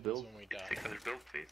happens build? when we die. 600 build, please.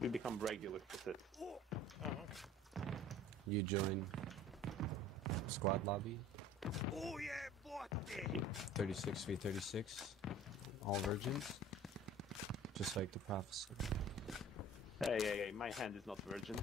We become regular with it. Oh, okay. You join squad lobby. Oh yeah, boy. 36 v 36. All virgins. Just like the prophecy. Hey, hey, hey, my hand is not virgin.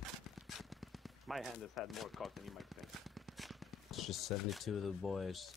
My hand has had more cock than you might think. It's just 72 of the boys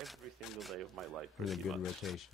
Every single day of my life. for the pretty good much. rotation.